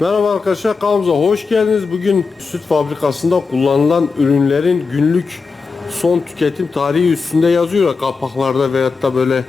Merhaba arkadaşlar kanalımıza hoş geldiniz. Bugün süt fabrikasında kullanılan ürünlerin günlük son tüketim tarihi üstünde yazıyor ya kapaklarda veyahut da böyle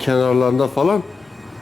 kenarlarında falan.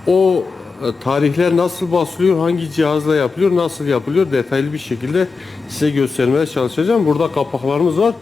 O e, tarihler nasıl basılıyor, hangi cihazla yapılıyor, nasıl yapılıyor detaylı bir şekilde size göstermeye çalışacağım. Burada kapaklarımız var.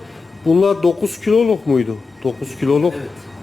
Bunlar 9 kiloluk muydu? 9 kiloluk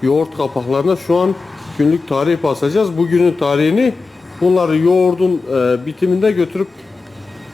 yoğurt kapaklarına şu an günlük tarih basacağız. Bugünün tarihini bunları yoğurdun e, bitiminde götürüp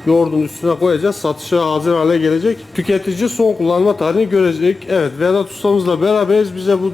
yoğurdun üstüne koyacağız. Satışa hazır hale gelecek. Tüketici son kullanma tarihini görecek. Evet Vedat ustamızla beraberiz. Bize bu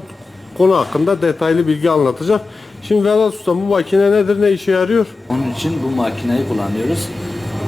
konu hakkında detaylı bilgi anlatacak. Şimdi Vedat usta bu makine nedir? Ne işe yarıyor? Onun için bu makineyi kullanıyoruz.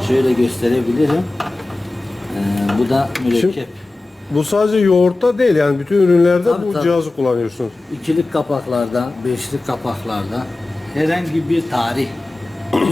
Şöyle gösterebilirim. Ee, bu da mürekkep. Bu sadece yoğurtta değil yani bütün ürünlerde Tabii, bu tabii. cihazı kullanıyorsunuz. İkilik kapaklarda, beşlik kapaklarda herhangi bir tarih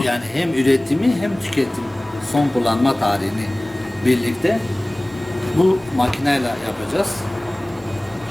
yani hem üretimi hem tüketim son kullanma tarihini birlikte bu makineyle yapacağız.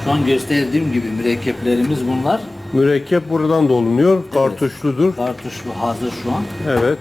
Şu an gösterdiğim gibi mürekkeplerimiz bunlar. Mürekkep buradan dolunuyor. Kartuşludur. Kartuşlu hazır şu an. Evet.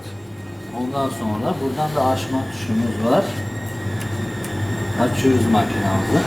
Ondan sonra buradan da açma tuşumuz var. Açıyoruz makinamızı.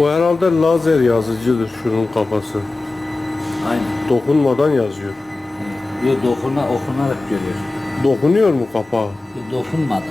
Bu herhalde lazer yazıcıdır şunun kafası. Aynen. Dokunmadan yazıyor. Yok dokuna, okunarak görüyor. Dokunuyor mu kapağı? Bu dokunmadan.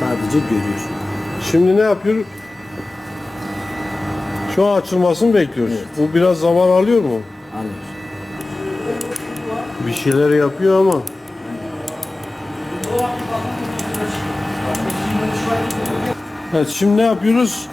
Sadece görüyor. Şimdi ne yapıyor? Şu an açılmasını bekliyoruz. Evet. Bu biraz zaman alıyor mu? Alıyor. Bir şeyler yapıyor ama. Evet şimdi ne yapıyoruz?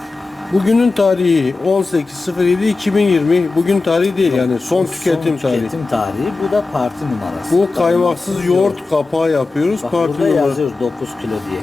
Bugünün tarihi 18.07.2020 bugün tarihi değil yani son tüketim tarihi. Tüketim tarihi. Bu da parti numarası. Bu kaymaksız yoğurt kapağı yapıyoruz. Bak Parti burada numara. yazıyoruz 9 kilo diye.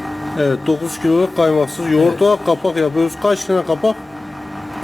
Evet 9 kiloluk kaymaksız yoğurt var. Kapak yapıyoruz. Kaç tane kapak?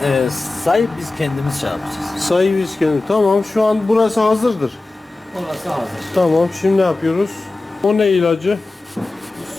Ee, sayıp biz kendimiz şey yapacağız. Sayı biz kendi. Tamam şu an burası hazırdır. Orası hazır. Tamam şimdi ne yapıyoruz? O ne ilacı? Bu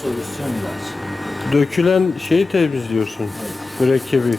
solüsyon ilacı. Dökülen şeyi temizliyorsun. Mürekkebi.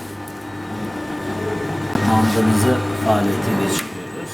Mandımızı faaliyete geçiriyoruz.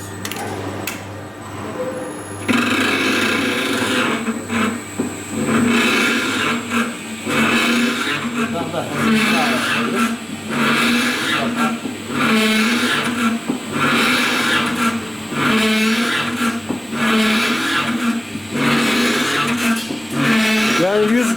Buradan da hızlı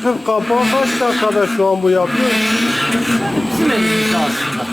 140 kapağı kaç dakikada şu an bu yapıyor? Bizim elimizde aslında.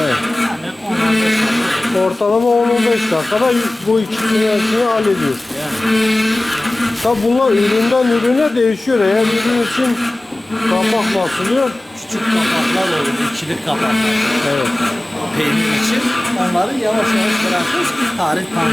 Evet. Yani 10 dakika. Ortalama 10-15 dakikada bu ikisini hepsini hallediyor. Yani Tabi bunlar üründen ürüne değişiyor. Eğer ürün için kapak basılıyor. Küçük kapaklar olur, ikili kapaklar. Evet. Peynir için onları yavaş yavaş bırakıyoruz ki tarih tam.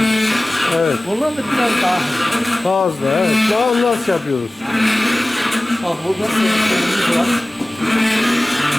Evet. Bunlar da biraz daha hızlı. Fazla evet. Daha nasıl yapıyoruz? Bak burada sensörümüz var.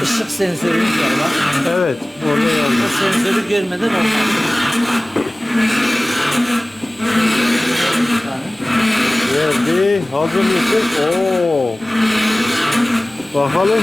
Işık sensörümüz var bak. Evet. Orada yazıyor. sensörü görmeden olmaz. Geldi. Hazır mısın? Oo. Bakalım.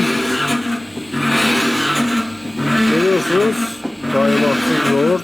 Görüyorsunuz. Kaymaksız yoğurt.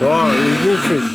Vay ilginçmiş.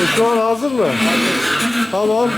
Bu şu an hazır mı? Tamam.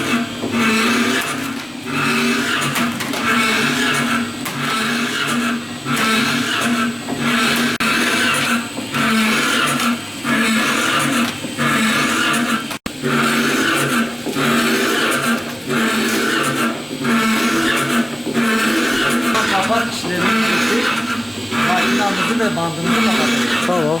Ve bandımızı kapatıyoruz. Tamam.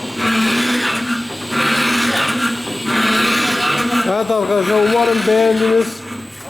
Evet arkadaşlar umarım beğendiniz.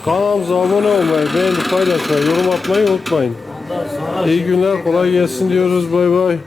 Kanalımıza abone olmayı, beğenip paylaşmayı, yorum atmayı unutmayın. İyi günler, kolay gelsin diyoruz. Bay bay.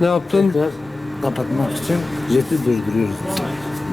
Ne yaptın? tekrar kapatmak için jeti durduruyoruz.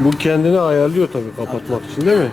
Bu kendini ayarlıyor tabii kapatmak için değil mi?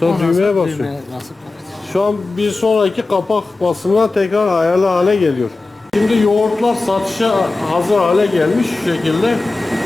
Sonra düğmeye basıyor. düğmeye basıp kapatıyoruz. Şu an bir sonraki kapak basımına tekrar ayarlı hale geliyor. Şimdi yoğurtlar satışa hazır hale gelmiş şu şekilde.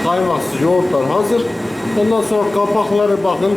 Kaymaksız yoğurtlar hazır. Ondan sonra kapakları bakın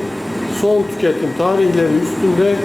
son tüketim tarihleri üstünde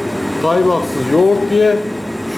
kaymaksız yoğurt diye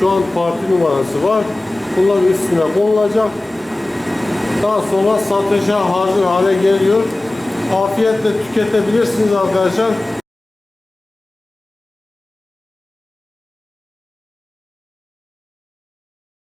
şu an parti numarası var. Bunlar üstüne konulacak. Daha sonra satışa hazır hale geliyor. Afiyetle tüketebilirsiniz arkadaşlar.